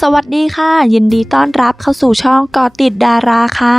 สวัสดีค่ะ ยินดีต้อนรับเข้าสู่ช่องกอติดดาราค่ะ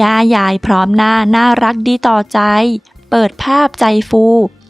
ยายายพร้อมหน้าน่ารักดีต่อใจ เปิดภาพใจฟู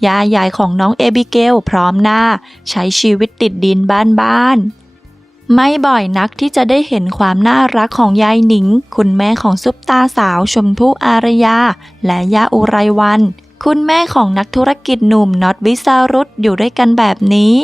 ยายายของน้องเอบิเกลพร้อมหน้า ใช้ชีวิตติดดินบ้านๆไม่บ่อยนักที่จะได้เห็นความน่ารักของยายหนิง คุณแม่ของซุปตาสาวชมพู่อารยา และย่าอุไรวัน คุณแม่ของนักธุรกิจหนุ่มน็อตวิสารุตอยู่ด้วยกันแบบนี้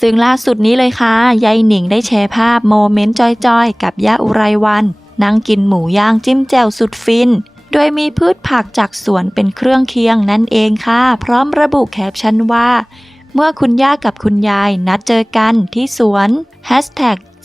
ซึ่งล่าสุดนี้เลยค่ะยายหนิงได้แชร์ภาพโมเมนต์จอยๆ กับย่าอุไรวันนั่งกินหมูย่างจิ้มแจ่วสุดฟิน โดยมีพืชผักจากสวนเป็นเครื่องเคียงนั่นเองค่ะ พร้อมระบุแคปชั่นว่า เมื่อคุณย่ากับคุณยายนัดเจอกันที่สวน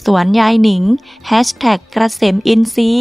สวนยายหนิง กระเสมอินทรี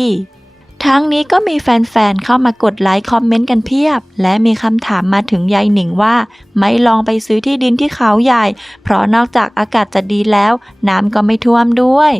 ทั้งนี้ก็มีแฟนๆ เข้ามากดไลค์คอมเมนต์กันเพียบ และมีคำถามมาถึงยายหนิงว่า ไม่ลองไปซื้อที่ดินที่เขาใหญ่ เพราะนอกจากอากาศจะดีแล้ว น้ำก็ไม่ท่วมด้วย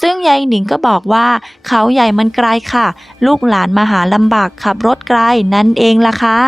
ซึ่งยายหนิงก็บอกว่า เขาใหญ่มันไกลค่ะ ลูกหลานมาหาลำบากขับรถไกลนั่นเองล่ะค่ะ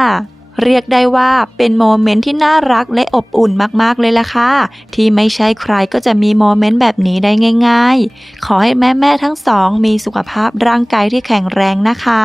เรียกได้ว่าเป็นโมเมนต์ที่น่ารักและอบอุ่นมากๆเลยล่ะค่ะ ที่ไม่ใช่ใครก็จะมีโมเมนต์แบบนี้ได้ง่าย ๆ ขอให้แม่ๆทั้งสองมีสุขภาพร่างกายที่แข็งแรงนะคะ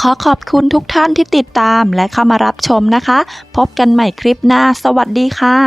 ขอขอบคุณทุกท่านที่ติดตามและเข้ามารับชมนะคะ พบกันใหม่คลิปหน้า สวัสดีค่ะ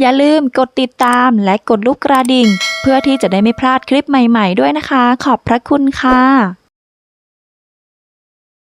อย่าลืมกดติดตามและกดลูกกระดิ่ง เพื่อที่จะได้ไม่พลาดคลิปใหม่ๆด้วยนะคะ ขอบพระคุณค่ะ